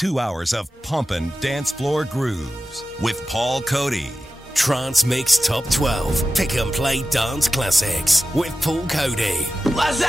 two hours of pumping dance floor grooves with Paul Coady. Trance Mix Top 12 Pick and Play Dance Classics with Paul Coady. What's up?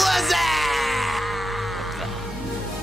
What's up?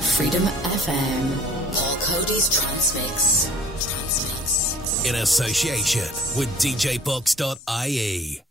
Freedom FM. Paul Coady's Trance Mix. Trance Mix. In association with DJBox.ie.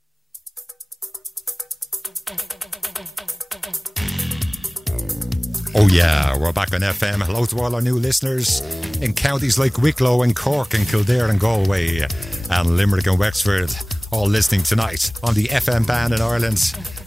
Oh, yeah, we're back on FM. Hello to all our new listeners in counties like Wicklow and Cork and Kildare and Galway and Limerick and Wexford, all listening tonight on the FM band in Ireland.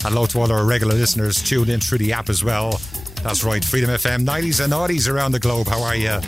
Hello to all our regular listeners tuned in through the app as well. That's right, Freedom FM 90s and 80s around the globe. How are you?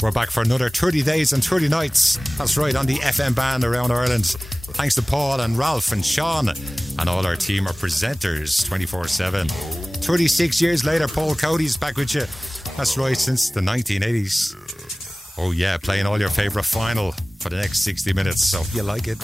We're back for another 30 days and 30 nights. That's right, on the FM band around Ireland. Thanks to Paul and Ralph and Sean and all our team of presenters 24 7. 36 years later, Paul Coady's back with you. That's right, since the 1980s. Oh, yeah, playing all your favourite final for the next 60 minutes. So, you like it.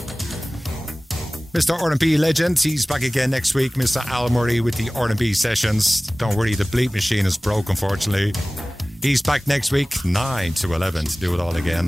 Mr. R&B legend, he's back again next week. Mr. Al Murray with the R&B sessions. Don't worry, the bleep machine is broke, unfortunately. He's back next week, 9 to 11, to do it all again.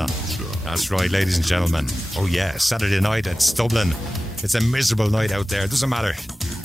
That's right, ladies and gentlemen. Oh, yeah, Saturday night at Dublin. It's a miserable night out there. It doesn't matter.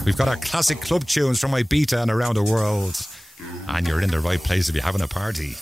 We've got our classic club tunes from Ibiza and around the world. And you're in the right place if you're having a party.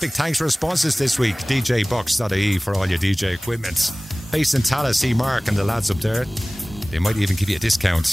Big thanks for sponsors this week. DJBox.ie for all your DJ equipment. Based in Tallaght, see Mark and the lads up there. They might even give you a discount.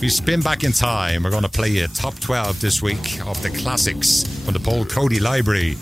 We spin back in time. We're going to play you top 12 this week of the classics from the Paul Coady Library.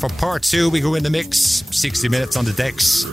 For part two, we go in the mix. 60 minutes on the decks.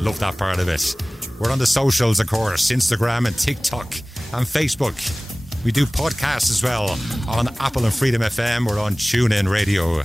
Love that part of it. We're on the socials, of course Instagram and TikTok and Facebook. We do podcasts as well on Apple and Freedom FM. We're on TuneIn Radio.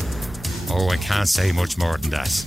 Oh, I can't say much more than that.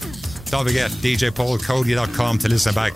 Don't forget djpaulcoady.com to listen back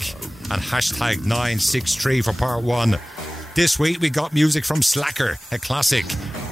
and hashtag 963 for part one. This week we got music from Slacker, a classic,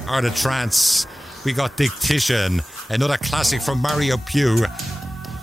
Art of Trance. We got Dictation, another classic from Mario Piu,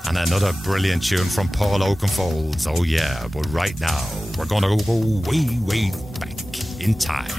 and another brilliant tune from Paul Oakenfold. Oh yeah, but right now we're gonna go way, way back in time.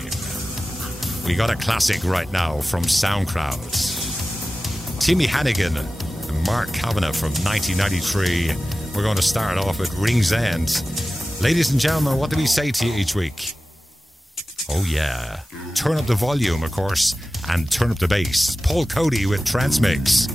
We got a classic right now from SoundCloud. Timmy Hannigan and Mark Kavanagh from 1993. We're going to start off with Rings End. Ladies and gentlemen, what do we say to you each week? Oh, yeah. Turn up the volume, of course, and turn up the bass. Paul Coady with Trance Mix.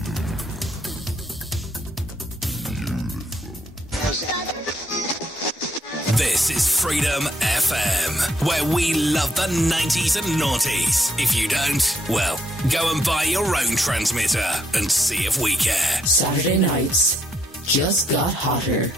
This is Freedom FM, where we love the 90s and noughties. If you don't, well, go and buy your own transmitter and see if we care. Saturday nights just got hotter.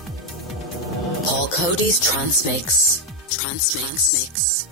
Paul Coady's Transmix. Trance Mix. Transmix.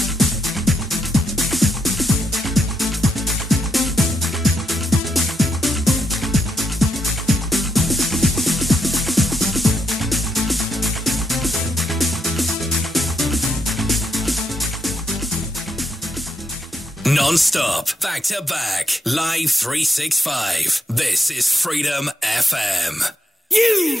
Non-stop, back to back, live 365. This is Freedom FM. You,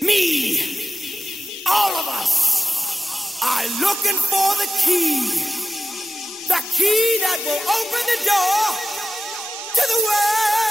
me, all of us are looking for the key. The key that will open the door to the world.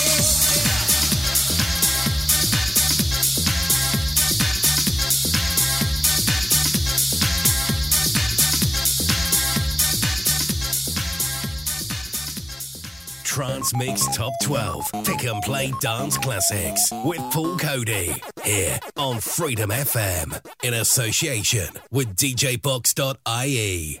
Mix Top 12 Pick and Play Dance Classics with Paul Coady here on Freedom FM in association with DJBox.ie.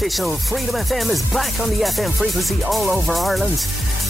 official. Freedom FM is back on the FM frequency all over Ireland.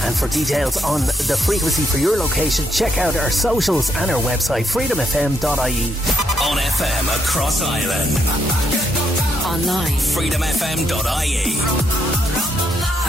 And for details on the frequency for your location, check out our socials and our website, freedomfm.ie. On FM across Ireland. Online. freedomfm.ie.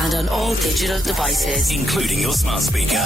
And on all digital devices, including your smart speaker.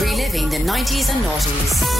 Reliving the 90s and noughties.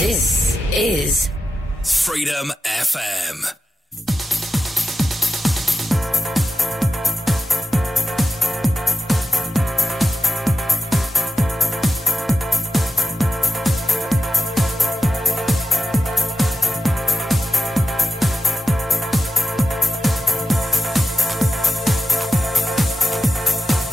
This is Freedom FM.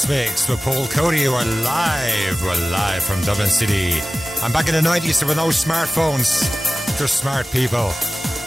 Trance Mix with Paul Coady. We're live. We're live from Dublin City. I'm back in the 90s. There were no smartphones, just smart people.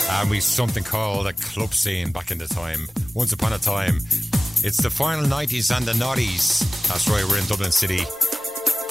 And we something called a club scene back in the time. Once upon a time. It's the final 90s and the noughties. That's right, we're in Dublin City.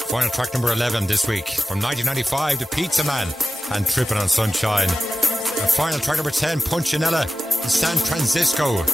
Final track number 11 this week from 1995 The Pizza Man and Tripping on Sunshine. And final track number 10 Punchinella in San Francisco.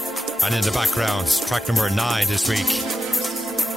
And in the background, track number 9 this week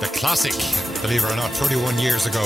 the classic, believe it or not, 31 years ago.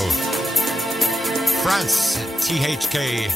France, THK,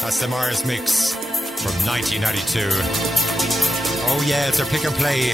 that's the Mars mix from 1992. Oh yeah, it's a pick and play.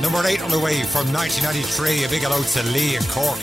Number 8 on the way from 1993. A big hello to Lee and Cork.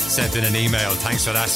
Sent in an email, thanks for that.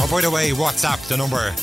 Oh, by the way, WhatsApp, the number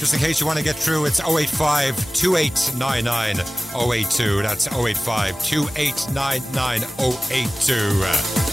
Just in case you want to get through, it's 085 2899 082. That's 085 2899 082.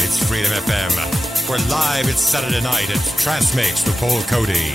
It's Freedom FM. We're live. It's Saturday night. It's Trance Mix with Paul Coady.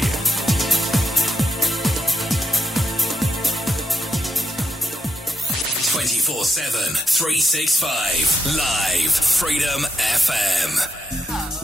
24-7, 365. Live. Freedom FM.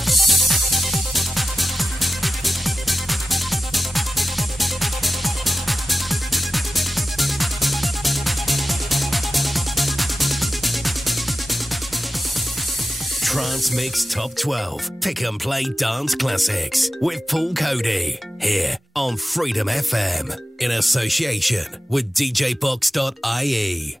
Mix Top 12 Pick and Play Dance Classics with Paul Coady here on Freedom FM in association with DJBox.ie.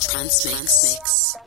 Trance Mix. Transmix.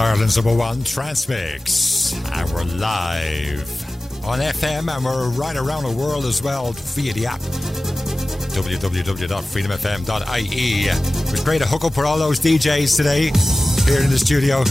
Ireland's number one trance mix, and we're live on FM, and we're right around the world as well via the app www.freedomfm.ie. It was great to hook up with all those DJs today here in the studio.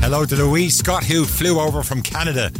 Hello to Louise Scott, who flew over from Canada,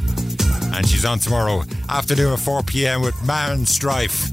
and she's on tomorrow afternoon at 4 p.m. with Man Strife.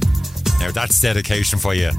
Now that's dedication for you.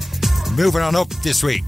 Moving on up this week.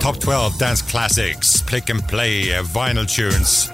Top 12 dance classics, click and play, uh, vinyl tunes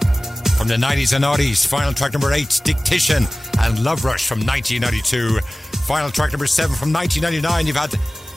from the 90s and 90s. Final track number 8, Dictation and Love Rush from 1992. Final track number 7 from 1999, you've had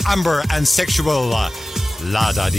Amber and Sexual uh, La Da.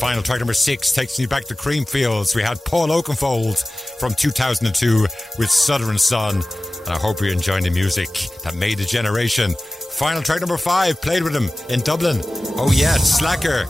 Final track number 6 takes me back to Creamfields. We had Paul Oakenfold from 2002 with Southern Sun. And I hope you're enjoying the music that made a generation. Final track number 5 played with him in Dublin. Oh yeah, Slacker.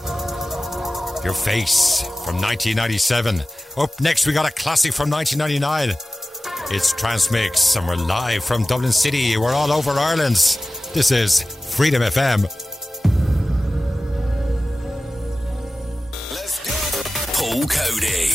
Your Face from 1997. Up next, we got a classic from 1999. It's Trance Mix, and we're live from Dublin City. We're all over Ireland. This is Freedom FM. Paul Coady.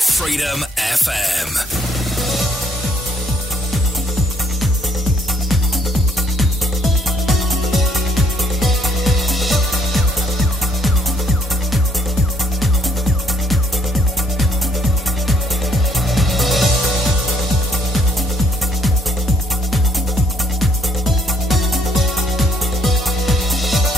Freedom FM.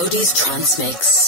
Coady's Transmix.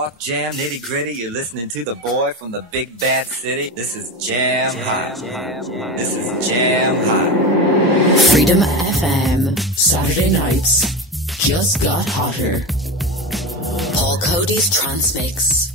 Boss walk, jam, nitty gritty. You're listening to the boy from the big bad city. This is Jam Hot. This is Jam Hot. Freedom FM. Saturday nights just got hotter. Paul Coady's Transmix. Trance Mix.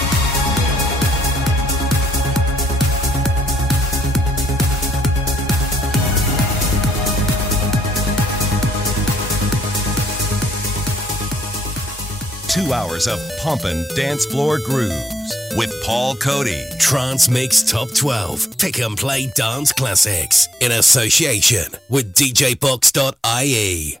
Two hours of pumping dance floor grooves with Paul Coady. Trance Mix Top 12 Pick and Play Dance Classics in association with DJBox.ie.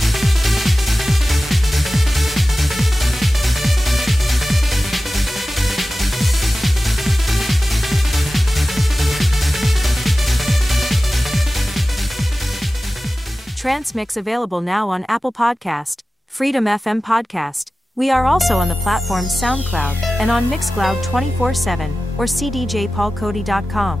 mix available now on Apple Podcast, Freedom FM Podcast. We are also on the platform SoundCloud and on Mixcloud 24 7 or cdjpaulcody.com.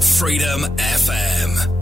Freedom FM.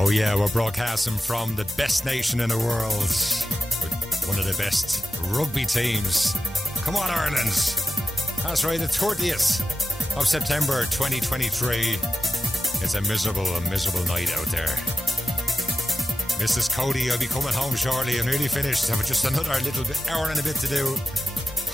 Oh, yeah, we're broadcasting from the best nation in the world with one of the best rugby teams. Come on, Ireland. That's right, the 30th of September 2023. It's a miserable, a miserable night out there. Mrs. Coady, I'll be coming home shortly. I'm nearly finished. I've just another little bit, hour and a bit to do.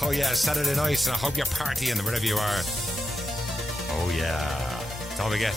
Oh, yeah, Saturday night, and I hope you're partying wherever you are. Oh, yeah. Don't forget,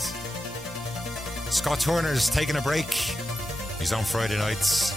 Scott Turner's taking a break. He's on Friday nights.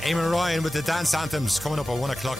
Eamon Ryan with the dance anthems coming up at 1 o'clock.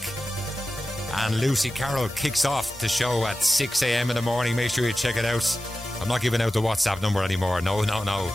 And Lucy Carroll kicks off the show at 6 a.m. in the morning. Make sure you check it out. I'm not giving out the WhatsApp number anymore. No, no, no.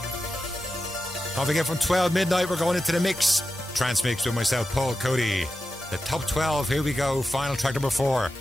Don't forget, from 12 midnight, we're going into the mix. Trance Mix with myself, Paul Coady. The top 12, here we go. Final track number four.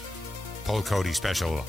Paul Coady special.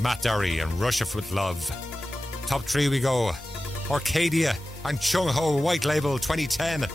Matt Darey and Russia with Love. Top three we go. Arcadia and Chung Ho White Label 2010.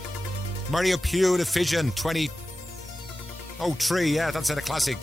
Mario Pugh The Fission 2003. Yeah, that's in a classic.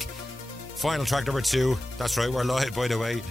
Final track number two. That's right, we're live by the way.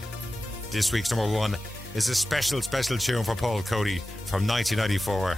This week's number one is a special, special tune for Paul Coady from 1994.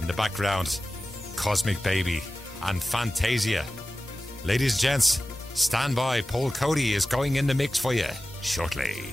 In the background, Cosmic Baby and Fantasia. Ladies and gents, stand by. Paul Coady is going in the mix for you shortly.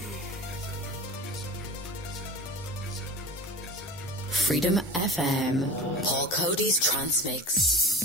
Freedom FM. Paul Coady's Transmix.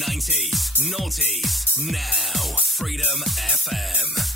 Nineties, noughties, now Freedom FM.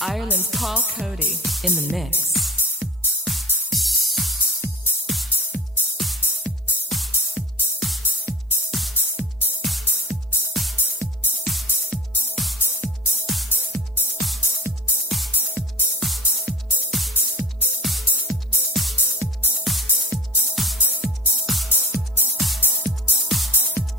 Ireland's Paul Coady in the mix.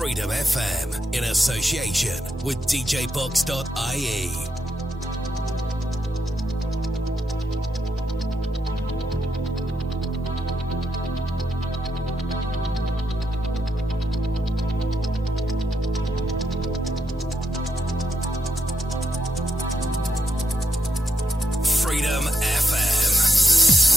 Freedom FM in association with DJBox.ie.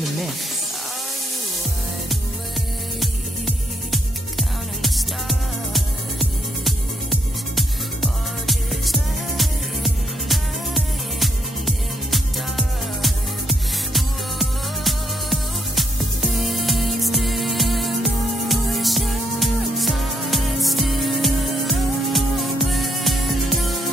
the mix.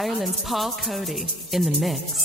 Ireland's Paul Coady in the mix.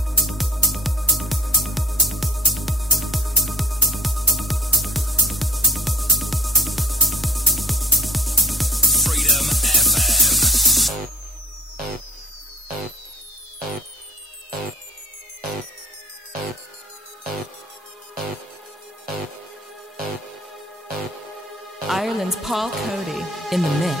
Paul Coady in the mix.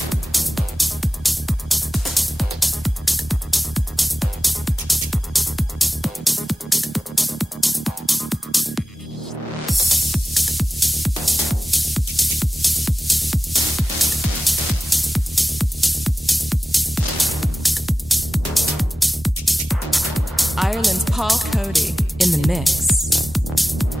In the mix.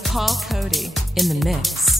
Paul Coady in the mix.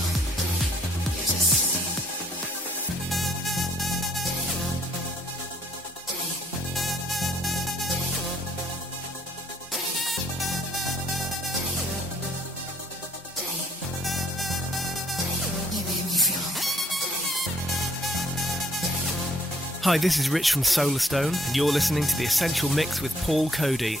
Hi, this is Rich from Solarstone, and you're listening to The Essential Mix with Paul Coady.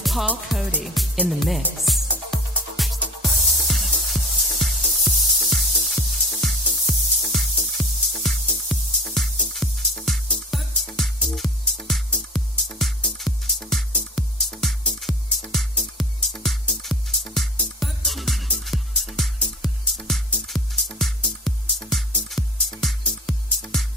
Paul Coady in the mix.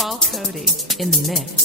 Paul Coady in the mix.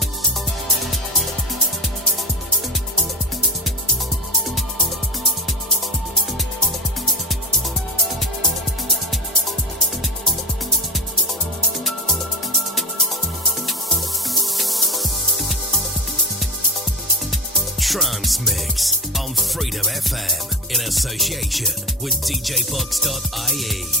FM in association with DJBox.ie.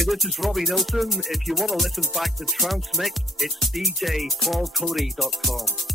Hi, this is Robbie Nelson. If you want to listen back to Trance Mix, it's djpaulcoady.com.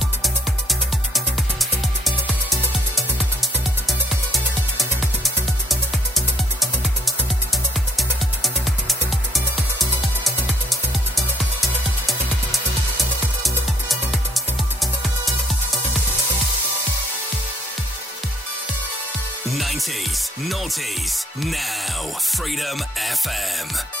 Noughties, now Freedom FM.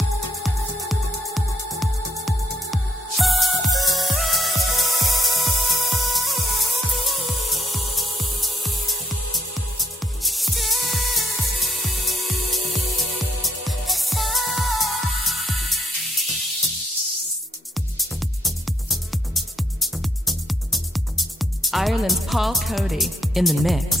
Paul Coady in the mix.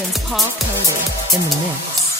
Diamonds Paul Coady in the mix.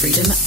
Freedom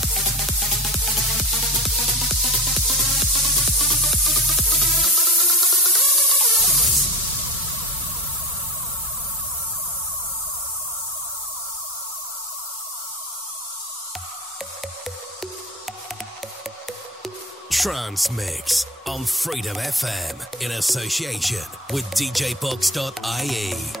Mix on Freedom FM in association with DJBox.ie.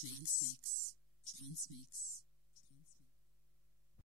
Trance Mix. Transmix.